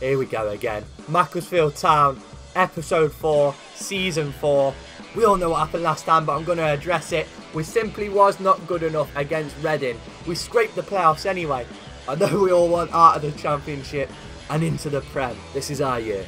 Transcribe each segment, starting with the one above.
Here we go again. Macclesfield Town, episode 4, season 4. We all know what happened last time, but I'm going to address it. We simply was not good enough against Reading. We scraped the playoffs anyway. I know we all want out of the championship and into the Prem. This is our year.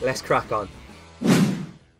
Let's crack on.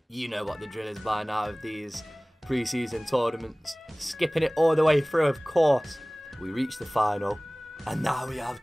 You know what the drill is by now of these pre-season tournaments. Skipping it all the way through, of course. We reached the final, and now we have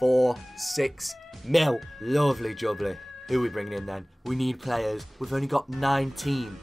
12.46 mil. Lovely jubbly. Who we bringing in then? We need players. We've only got 19.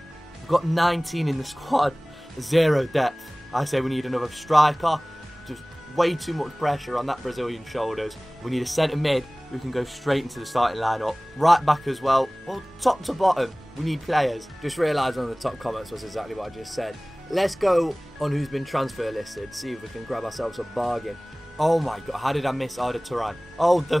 We've got 19 in the squad. Zero depth. I say we need another striker. Just way too much pressure on that Brazilian shoulders. We need a centre mid who can go straight into the starting lineup. Right back as well. Well, top to bottom, we need players. Just realised one of the top comments was exactly what I just said. Let's go on who's been transfer listed. See if we can grab ourselves a bargain. Oh my god, how did I miss Arda Turan? Oh, the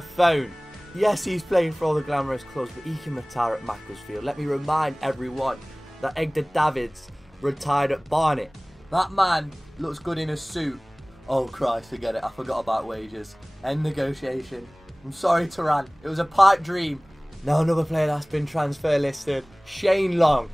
phone. Yes, he's playing for all the glamorous clubs, but he can retire at Macclesfield. Let me remind everyone that Edgar Davids retired at Barnet. That man looks good in a suit. Oh Christ, forget it. I forgot about wages. End negotiation. I'm sorry, Turan. It was a pipe dream. Now another player that's been transfer listed. Shane Long.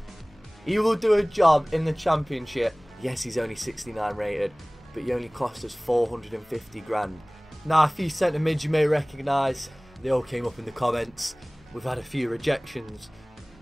He will do a job in the championship. Yes, he's only 69 rated, but he only cost us 450 grand. Now, a few centre mids you may recognise. They all came up in the comments. We've had a few rejections.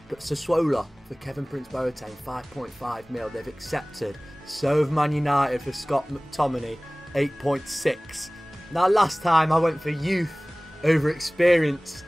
But Sassuolo for Kevin Prince Boateng, 5.5 mil. They've accepted. So have Man United for Scott McTominay, 8.6. Now, last time I went for youth over experience.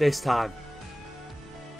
This time,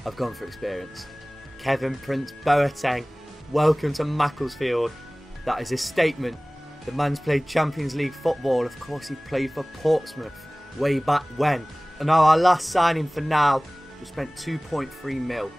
I've gone for experience. Kevin Prince Boateng, welcome to Macclesfield. That is a statement. The man's played Champions League football. Of course, he played for Portsmouth way back when. And now our last signing for now, we spent 2.3 mil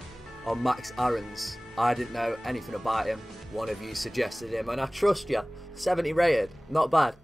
on Max Aarons. I didn't know anything about him. One of you suggested him, and I trust you. 70 rated, not bad.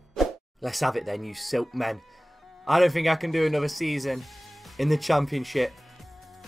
Let's have it then, you silk men. I don't think I can do another season in the Championship.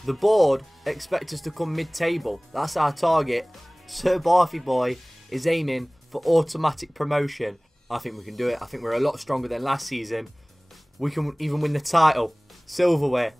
The board expect us to come mid-table. That's our target. Sir Barfie Boy is aiming for automatic promotion. I think we can do it. I think we're a lot stronger than last season. We can even win the title. Silverware.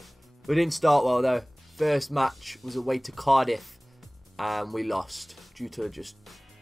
We didn't start well though. First match was away to Cardiff and we lost due to just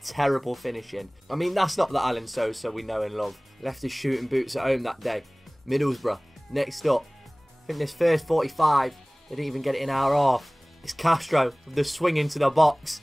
terrible finishing. I mean, that's not the Alan Sosa we know and love. Left his shooting boots at home that day. Middlesbrough. Next up, I think this first 45, they didn't even get it in our half. It's Castro with the swing into the box.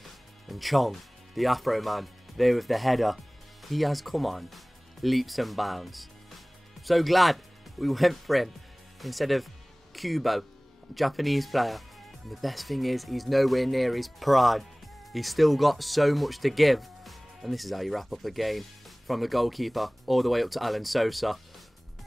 And Chong, the Afro man, there with the header. He has come on leaps and bounds. So glad we went for him instead of Kubo, Japanese player. And the best thing is, he's nowhere near his prime. He's still got so much to give. And this is how you wrap up a game. From the goalkeeper all the way up to Alan Sosa.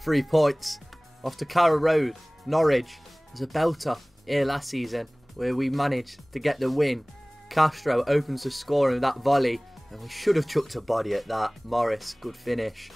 Three points off to Carrow Road, Norwich. There's a belter here last season where we managed to get the win. Castro opens the score in that volley and we should have chucked a body at that. Morris, good finish.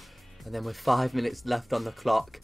And then with five minutes left on the clock,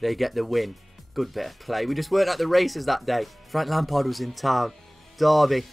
they get the win. Good bit of play. We just weren't at the races that day. Frank Lampard was in town. Derby.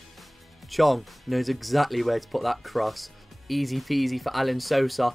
Chong knows exactly where to put that cross. Easy peasy for Alan Sosa.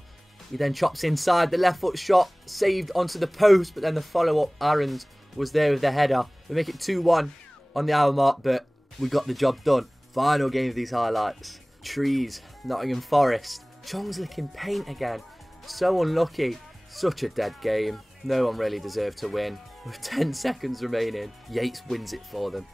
He then chops inside. The left foot shot saved onto the post, but then the follow-up Aarons was there with the header. We make it 2-1 on the hour mark, but we got the job done. Final game of these highlights. Trees, Nottingham Forest. Chong's licking paint again. So unlucky. Such a dead game. No one really deserved to win. With 10 seconds remaining, Yates wins it for them.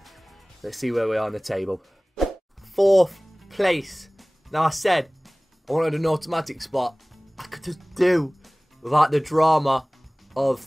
Let's see where we are on the table. Fourth place. Now I said I wanted an automatic spot. I could just do without the drama of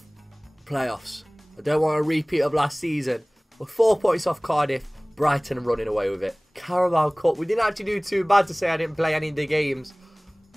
playoffs. I don't want a repeat of last season. We're four points off Cardiff, Brighton are running away with it. Carabao Cup, we didn't actually do too bad to say I didn't play any of the games.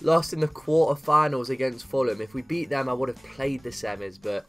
Lost in the quarter-finals against Fulham. If we beat them, I would have played the semis, but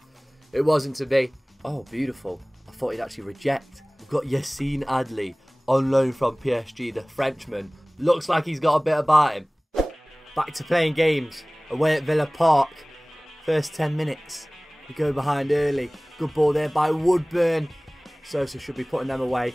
it wasn't to be. Oh, beautiful. I thought he'd actually reject. We've got Yassine Adli on loan from PSG, the Frenchman. Looks like he's got a bit about him. Back to playing games. Away at Villa Park. First 10 minutes. We go behind early. Good ball there by Woodburn. Sosa should be putting them away.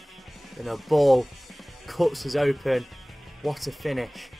Then a ball cuts us open. What a finish.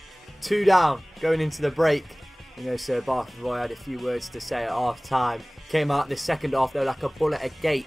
Two down going into the break. You know, Sir Barfie Boy had a few words to say at half time. Came out the second half though like a bullet at gate.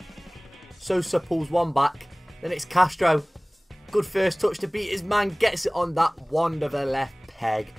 Sosa pulls one back. Then it's Castro. Good first touch to beat his man. Gets it on that wand of the left peg.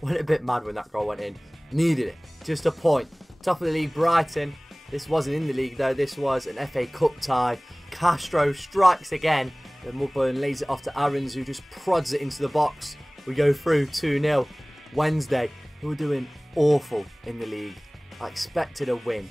Went a bit mad when that goal went in. Needed it. Just a point. Top of the league, Brighton. This wasn't in the league though. This was an FA Cup tie. Castro strikes again. Then Woodburn lays it off to Aarons who just prods it into the box. We go through 2-0. Wednesday, who were doing awful in the league. I expected a win.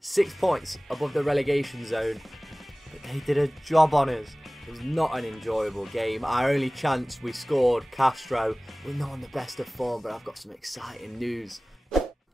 Six points above the relegation zone. But they did a job on us. It was not an enjoyable game. Our only chance we scored, Castro. We're not on the best of form, but I've got some exciting news.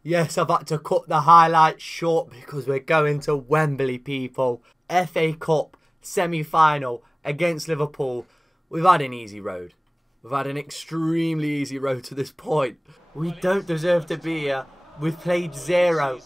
Yes, I've had to cut the highlights short because we're going to Wembley, people. FA Cup semi-final against Liverpool. We've had an easy road. We've had an extremely easy road to this point. We don't deserve to be here. We've played zero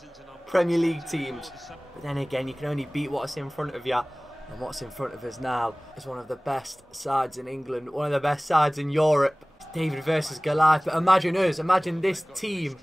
Premier League teams. But then again, you can only beat what's in front of you. And what's in front of us now is one of the best sides in England, one of the best sides in Europe. It's David versus Goliath. But imagine us, imagine this team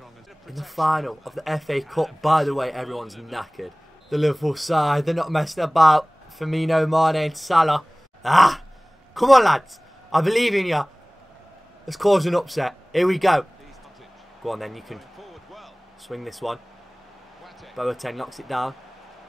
in the final of the FA Cup. By the way, everyone's knackered. The Liverpool side, they're not messing about. Firmino, Mane and Salah. Ah! Come on, lads. I believe in you. Let's cause an upset. Here we go. Go on then, you can swing this one. Boateng knocks it down.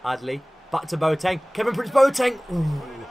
Adli. Back to Boateng. Kevin Prince Boateng. Ooh.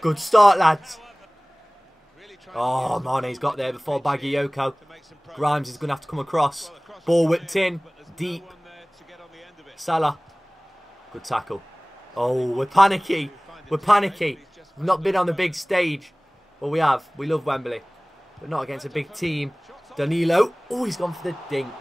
Good start, lads. Oh, Mane's got there before Bagayoko. Grimes is going to have to come across. Ball whipped in. Deep. Salah. Good tackle. Oh, we're panicky. We're panicky. We've not been on the big stage. Well, we have. We love Wembley. But not against a big team. Danilo. Oh, he's gone for the dink.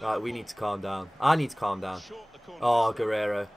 Right, we need to calm down. I need to calm down. Oh, Guerrero.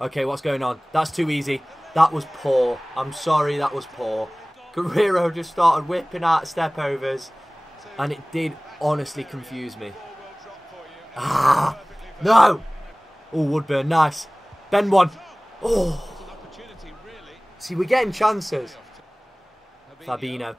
Okay, what's going on? That's too easy. That was poor. I'm sorry, that was poor. Guerrero just started whipping out step overs. And it did honestly confuse me. Ah! No! Oh, Woodburn, nice. Ben one. Oh! See, we're getting chances. Fabinho.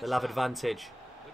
They'll have advantage.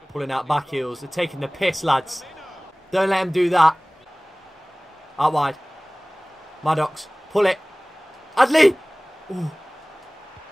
Pulling out back heels. They're taking the piss, lads. Don't let them do that. Out wide. Maddox. Pull it. Adli! Ooh.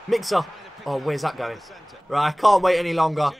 Mixer. Oh, where's that going? Right, I can't wait any longer.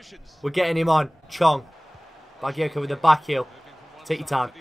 We're getting him on. Chong. Bagayoko with the back heel. Take your time.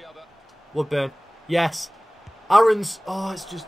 Woodburn. Yes. Aarons. Oh, it's just...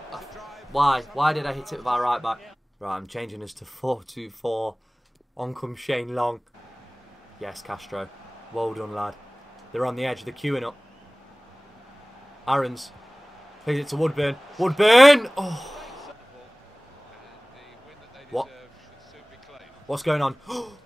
Why? Why did I hit it with our right back? Right, I'm changing this to 4-2-4. On comes Shane Long. Yes, Castro. Well done, lad. They're on the edge. They're queuing up. Aarons. Plays it to Woodburn. Woodburn! Oh. What? What's going on?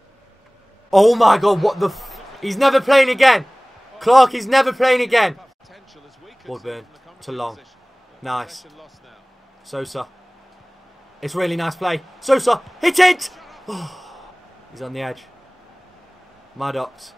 Oh my god, what the He's never playing again! Clark, he's never playing again! Woodburn to Long. Nice. Sosa. It's really nice play. Sosa, hit it! Oh, he's on the edge. Maddox.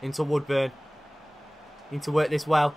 Into Woodburn. Need to work this well.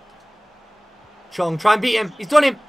Chong, try and beat him. He's done him.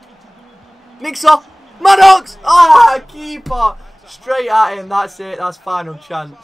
Mixer. Maddox! Ah, keeper. Straight at him. That's it. That's final chance.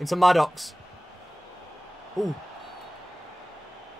Into Maddox. Ooh.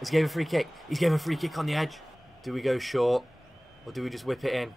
He's gave a free kick. He's gave a free kick on the edge. Do we go short? Or do we just whip it in?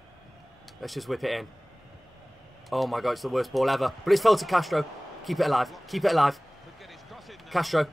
Let's just whip it in. Oh my god, it's the worst ball ever. But it's fell to Castro. Keep it alive. Keep it alive. Castro.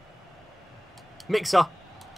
Mixer.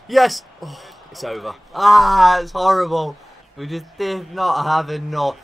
Yes. Oh, it's over. Ah, it's horrible. We just did not have enough.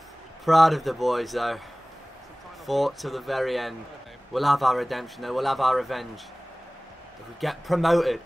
Proud of the boys though. Fought to the very end. We'll have our redemption though. We'll have our revenge. If we get promoted.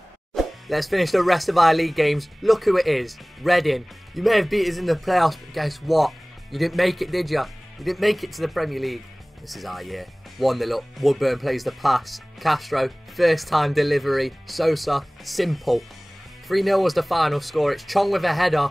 Let's finish the rest of our league games. Look who it is. Reading. You may have beat us in the playoffs, but guess what? You didn't make it, did you? You didn't make it to the Premier League. This is our year. 1 0 up. Woodburn plays the pass. Castro, first time delivery. Sosa, simple. 3 0 was the final score. It's Chong with a header.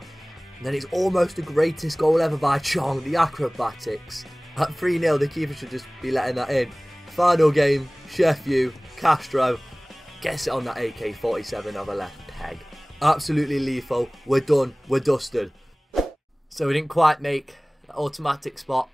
And then it's almost the greatest goal ever by Chong. The acrobatics. At 3 0, the keeper should just be letting that in. Final game, Sheffield, Castro. Gets it on that AK 47 of a left peg. Absolutely lethal. We're done. We're dusted. So we didn't quite make automatic spot,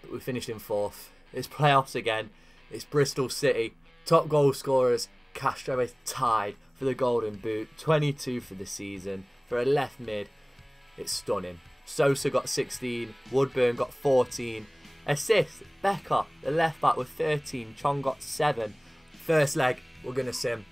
but we finished in fourth. It's playoffs again. It's Bristol City. Top goal scorers. Castro is tied for the Golden Boot. 22 for the season. for a left mid, it's stunning. Sosa got 16, Woodburn got 14. Assist, Becker, the left back with 13, Chong got 7. First leg, we're going to sim.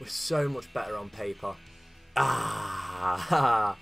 We're so much better on paper. Ah,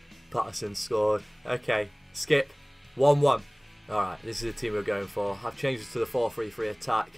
Patterson scored. Okay, skip. 1-1. Alright, this is the team we're going for. I've changed it to the 4-3-3 attack.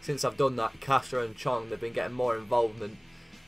Since I've done that, Castro and Chong, they've been getting more involvement.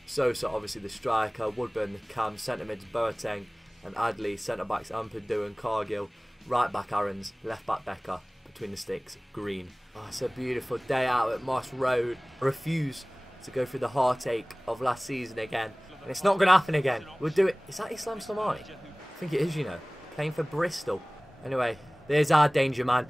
Sosa, obviously the striker, Woodburn cam, centre mids Boateng and Adli, centre backs Ampadu and Cargill, right back Aarons, left back Becker, between the sticks, Green. Oh, it's a beautiful day out at Moss Rose. I refuse to go through the heartache of last season again. And it's not going to happen again. We'll do it. Is that Islam Slimani? I think it is, you know. Playing for Bristol. Anyway, there's our danger man.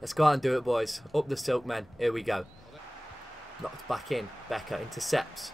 Let's go out and do it, boys. Up the silk men. Here we go. Knocked back in. Becker intercepts.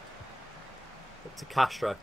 Up to Castro.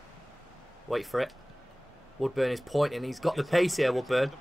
Wait for it. Woodburn is pointing. He's got the pace here, Woodburn.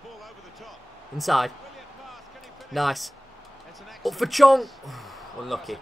Inside. Nice. Up for Chong. Unlucky.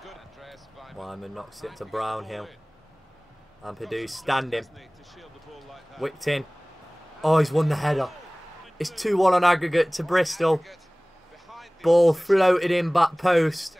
Weimann knocks it to Brownhill. Ampadu standing. Whipped in. Oh, he's won the header. It's 2-1 on aggregate to Bristol. Ball floated in back post.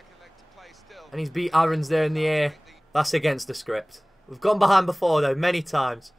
And he's beat Aarons there in the air. That's against the script. We've gone behind before though, many times.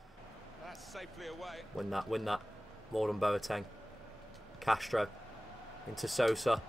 Win that, win that. More than Boateng. Castro. Into Sosa.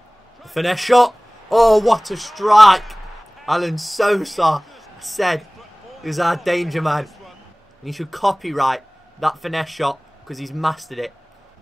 The finesse shot. Oh, what a strike. Alan Sosa said he was our danger man. And he should copyright that finesse shot because he's mastered it.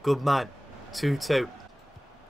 Good man. 2-2.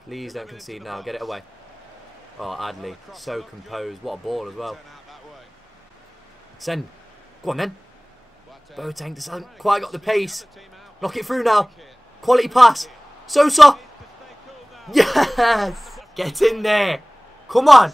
Please don't concede now. Get it away. Oh, Adli. So composed. What a ball as well. Send. Go on then. Boateng hasn't quite got the pace. Knock it through now. Quality pass. Sosa. Yes. Get in there. Come on.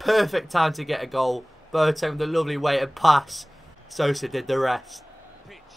Perfect time to get a goal. Boateng with a lovely weighted pass. Sosa did the rest.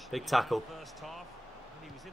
Big tackle.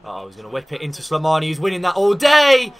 Oh, he's going to whip it into Slimani. He's winning that all day.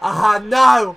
Ah, no.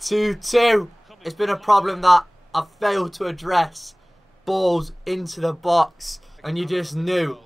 2-2. It's been a problem that I've failed to address. Balls into the box. And you just knew.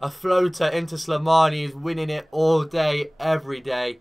A floater into Slimani is winning it all day, every day.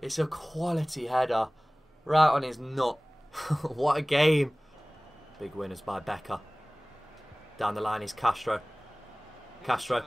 It's a quality header. Right on his nut. what a game. Big winners by Becker. Down the line is Castro. Castro.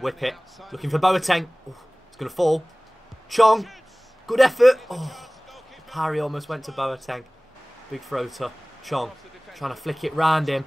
Whip it. Looking for Boateng. Oh, it's going to fall. Chong. Good effort. Oh, parry almost went to Boateng. Big throw to Chong. Trying to flick it round him.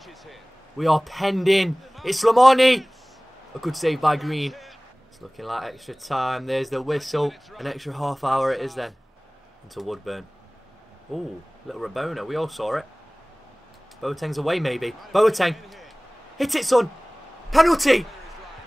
We are penned in. It's Slimani. A good save by Green. It's looking like extra time. There's the whistle. An extra half hour it is then. Into Woodburn. Ooh, little Rabona. We all saw it. Boateng's away maybe. Boateng. Hit it, son. Penalty.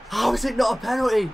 How is it not a penalty?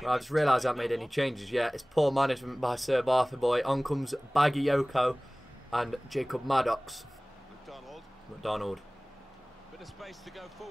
Well, I just realised I haven't made any changes yet. It's poor management by Sir Barfieboy. On comes Bagayoko and Jacob Maddox. McDonald. McDonald.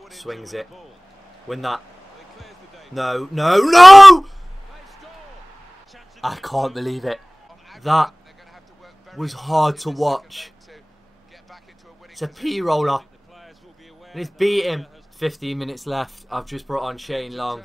Swings it. Win that. No, no, no! I can't believe it. That was hard to watch. It's a P-roller. And he's beat him. 15 minutes left. I've just brought on Shane Long.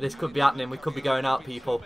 This could be happening. We could be going out, people.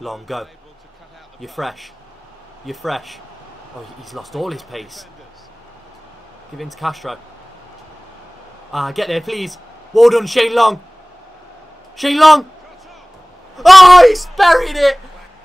Long, go. You're fresh. You're fresh. Oh, he's lost all his pace. Give it to Castro. Ah, get there, please. Well done, Shane Long. Shane Long. Oh, he's buried it.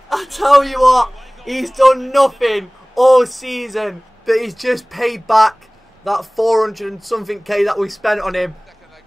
I tell you what, he's done nothing all season, but he's just paid back that 400 and something K that we spent on him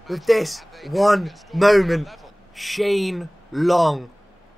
with this one moment. Shane Long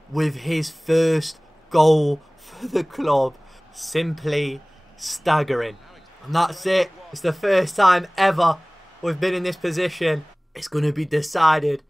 with his first goal for the club. Simply staggering. And that's it. It's the first time ever we've been in this position. It's going to be decided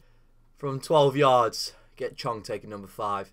from 12 yards. Get Chong taking number 5.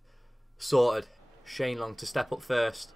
Sorted. Shane Long to step up first.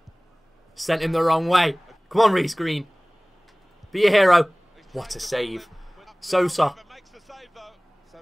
Sent him the wrong way. Come on, Reese Green. Be a hero. What a save. Sosa.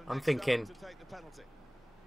I'm thinking.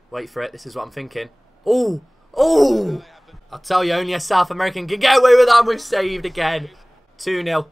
Wait for it. This is what I'm thinking. Oh. Oh. I'll tell you, only a South American can get away with that. We've saved again. 2-0.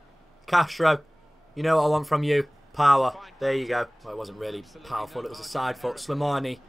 Castro. You know what I want from you. Power. There you go. Well, it wasn't really powerful. It was a side foot. Slimani.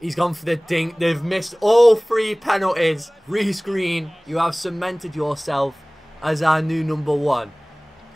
He's gone for the dink. They've missed all three penalties. Reece Green, you have cemented yourself as our new number one.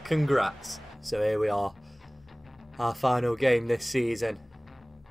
Congrats. So here we are. Our final game this season.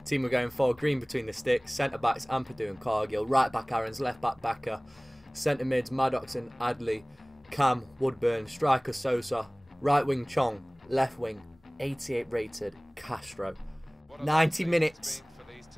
Team we're going for green between the sticks. Centre backs Ampadu and Cargill. Right back Aarons. Left back Becker. Centre mids Maddox and Adli. Cam Woodburn. Striker Sosa. Right wing Chong. Left wing 88 rated Castro. 90 minutes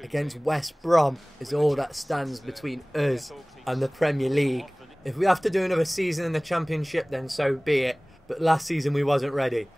against West Brom is all that stands between us and the Premier League. If we have to do another season in the Championship, then so be it. But last season we wasn't ready.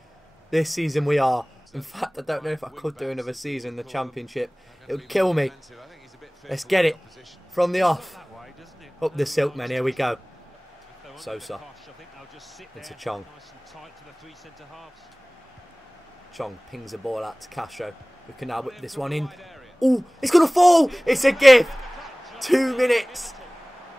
This season we are. In fact, I don't know if I could do another season in the Championship. It would kill me. Let's get it. From the off. Up the silk, man. here we go. Sosa. Into Chong. Chong pings the ball out to Castro. We can now whip this one in. Oh, it's going to fall. It's a gift. Two minutes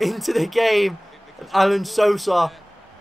into the game. Alan Sosa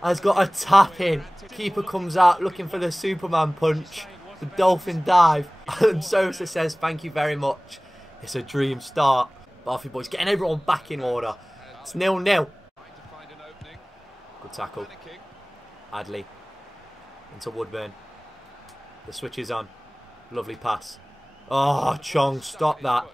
has got a tap in. Keeper comes out looking for the Superman punch. The dolphin dive. Alan Sosa says thank you very much. It's a dream start. Barfie boys getting everyone back in order. It's nil-nil. Good tackle. Adli. Into Woodburn. The switch is on. Lovely pass. Oh, Chong, stop that.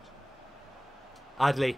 Adli.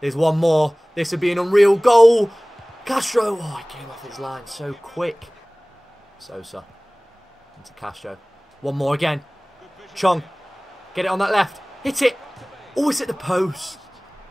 There's one more. This would be an unreal goal. Castro. Oh, he came off his line so quick. Sosa. Into Castro. One more again. Chong. Get it on that left. Hit it. Oh, it's at the post.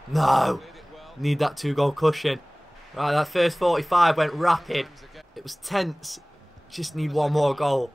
No. Need that two-goal cushion. Right, that first 45 went rapid. It was tense. Just need one more goal.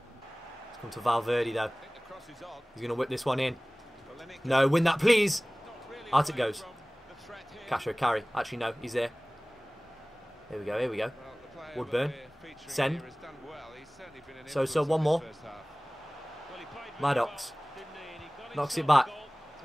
It's come to Valverde, though. He's going to whip this one in. No, win that, please. Out it goes. Castro carry. Actually, no, he's there. Here we go, here we go. Woodburn. Send. So, so, one more. Maddox. Knocks it back.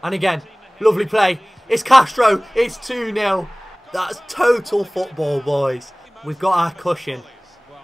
And again. Lovely play. It's Castro. It's 2-0. That's total football, boys. We've got our cushion.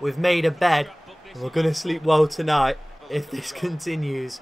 We've made a bed. And we're going to sleep well tonight if this continues.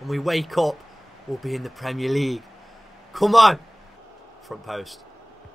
When we wake up, we'll be in the Premier League. Come on! Front post.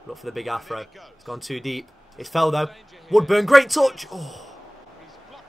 Look for the big afro. It's gone too deep. It's fell though. Woodburn, great touch! Oh.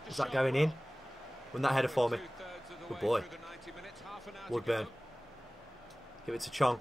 Is that going in? Win that header for me. Good boy. Woodburn. Give it to Chong.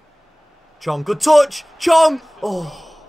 Chong, good touch! Chong! Oh.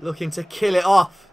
Looking to kill it off.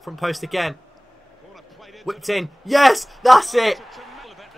Front post again. Whipped in. Yes! That's it!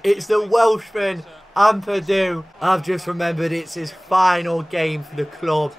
It's the Welshman, Ampadu. I've just remembered it's his final game for the club.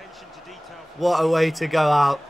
What a way to go out.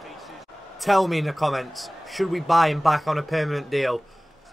Tell me in the comments, should we buy him back on a permanent deal?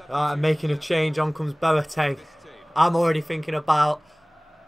Uh, making a change, on comes Boateng. I'm already thinking about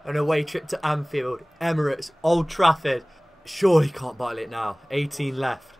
an away trip to Anfield, Emirates, Old Trafford. Surely can't bottle it now. 18 left.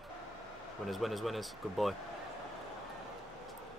Winners, winners, winners. Good boy.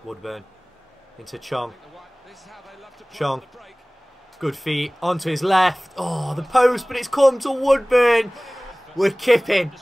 Woodburn. Into Chong. Chong. Good feet. Onto his left. Oh, the post, but it's come to Woodburn. We're kipping.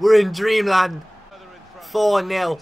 We're in dreamland. 4-0.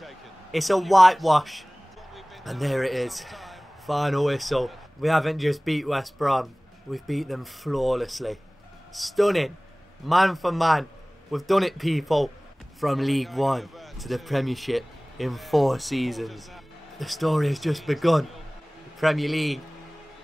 It's a whitewash. And there it is. Final whistle. We haven't just beat West Brom. We've beat them flawlessly. Stunning. Man for man. We've done it, people. From League One to the Premiership in four seasons. The story has just begun. The Premier League.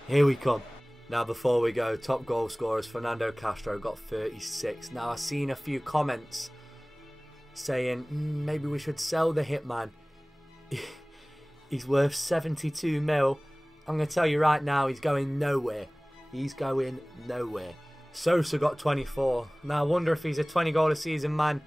Here we come. Now before we go, top goal scorers Fernando Castro got 36. Now I've seen a few comments saying mm, maybe we should sell the Hitman. he's worth 72 mil. I'm going to tell you right now, he's going nowhere. He's going nowhere. Sosa got 24. Now I wonder if he's a 20 goal a season man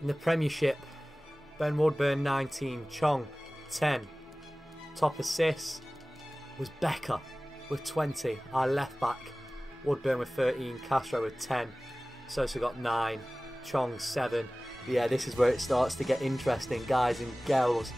in the Premiership. Ben Woodburn 19. Chong 10. Top assists was Becker with 20. Our left back. Woodburn with 13. Castro with 10. Sosa got 9. Chong 7. Yeah, this is where it starts to get interesting, guys and girls.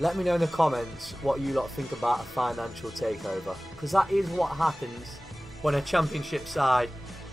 Let me know in the comments what you lot think about a financial takeover. Because that is what happens when a championship side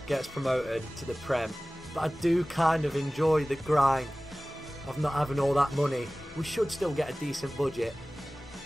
gets promoted to the Prem. But I do kind of enjoy the grind of not having all that money. We should still get a decent budget.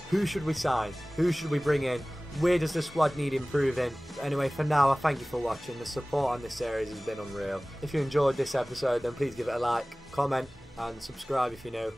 Who should we sign? Who should we bring in? where does the squad need improving? Anyway, for now, I thank you for watching. The support on this series has been unreal. If you enjoyed this episode, then please give it a like, comment, and subscribe if you know.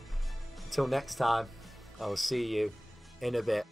Until next time, I will see you in a bit.